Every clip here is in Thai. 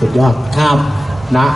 สุดยอดครับนะ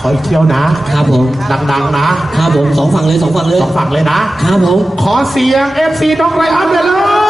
ขออีกเที่ยวนะ ครับผมดังๆนะครับผมสองฝั่งเลยสองฝั่งเลยสองฝั่งเลยนะครับผมขอเสียง FC น้องไรอันเลย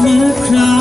เมื่อครา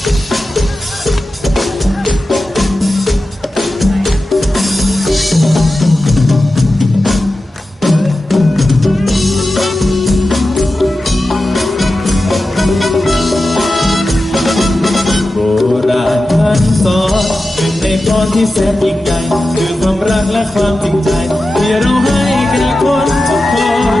แสนยิ่งใหญ่คือความรักและความจริงใจ ที่เราให้แก่คนทุกคน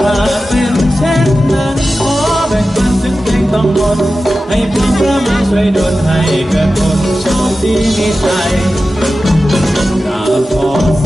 หากเป็นเช่นนั้นขอแบ่งปันถึงเพลงต้องมนให้พระพระมาช่วยดลให้กิดคนโชคดีมีใจกราบขอโส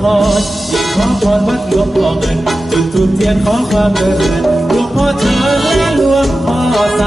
ธรยิ่งขอพรวัดหลวงพ่อเงินจุดทูปเทียนขอความเจริญหลวงพ่อเชิญและหลวงพ่อใส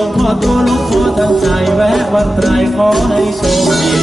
วงพ่อตัวหลวงพ่อทั้งใจแวะวัดไตรขอให้โชคดี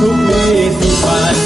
ทุกปีทุกวัน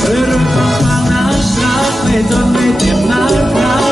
เรื่อยๆฟังนะครับไม่จนไม่เจ็บนะครับ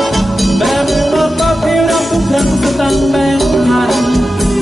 แบบมือมาก็พี่รับทุกครั้งสตังค์แบงค์พัน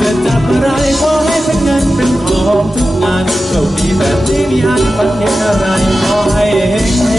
จะจับอะไรขอให้เป็นเงินเป็นทองทุกงานโชคดีแบบนี้มีอันฝันเห็นอะไรขอให้เฮงเฮ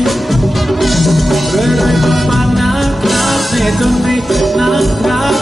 งรวยรวยปัง ปังนะครับเสียจนไม่เจ็บนะครับ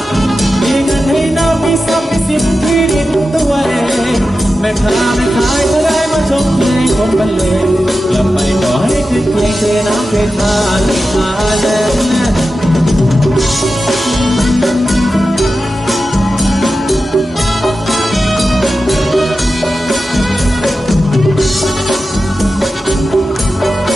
มีเงินให้น้ามีทรัพย์มีสิทธิ์ที่ดินตัวเองแม่ค้าแม่ขายถ้าได้มาชมเพลงคนบรรเลงกลับไปขอให้คืนเพลงเทน้ำเททานมานแน่เ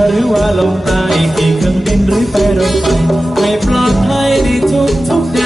อหรือว่าลงใต้ขี่เครื่องบินหรือไปรถไฟให้ปลอดภัยในทุกทุกแด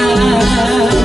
น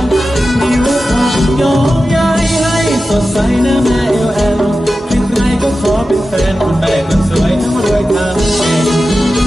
นิ้วของยอมย้ายให้สดใสนะแม่เอลแอลใครๆก็ขอเป็นแฟนคุณแม่คนสวยทั้งรวยทั้ง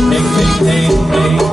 เก่งเฮงเฮงเฮง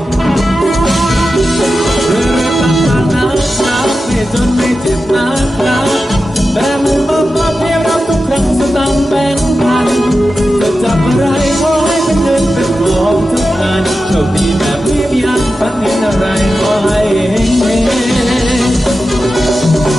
โชคดีแบบนี้มีอันฝันเห็นอะไรขอให้เฮงเฮง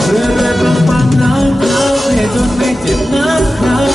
เรื่อยเรื่อยปังปังนะครับไม่จนไม่เจ็บนะครับ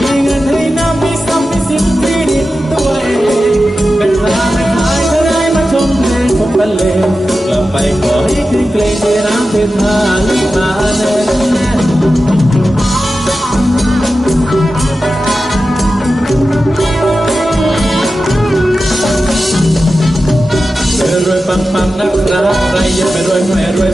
มีเงินให้น้ำมีทรัพย์มีสิทธิ์ที่ดินตัวเองเป็นค้าไม่ขายถ้าได้มาชมเพลงผมบรรเลงกลับไปขอให้คืนเกรงเทน้ำเททาลิมา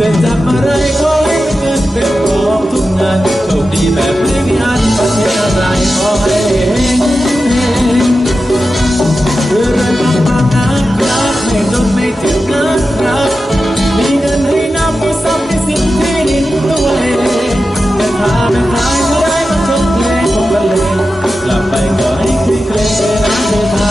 te tapará igual.